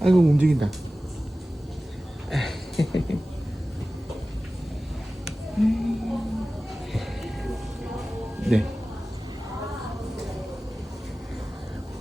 아이고 움직인다. 네.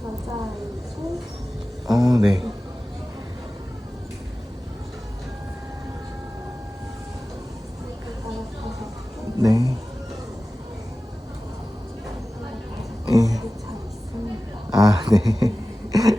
맞아요. 어, 네. 네. 있습니다. 아, 네.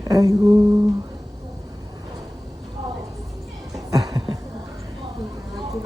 아이고.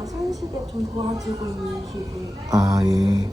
손쉽게 좀 도와주고 있는 기분. 아, 예.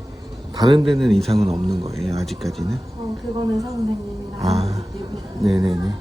다른 데는 이상은 없는 거예요, 아직까지는? 어, 그거는 선생님이랑 아. 네네네.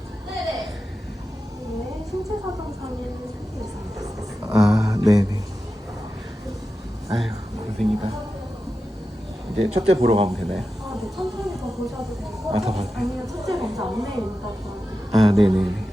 네, 신체 사정 상에는 크게 이상. 아, 네네. 아유, 고생이다. 이제 첫째 보러 가면 되나요? 아, 네, 천천히 더 보셔도 되고. 아, 더 돼요? 아니면 첫째 먼저 안내해 하는데, 아, 네네네.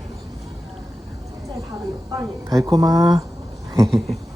첫째 바로 옆방에 달콤아.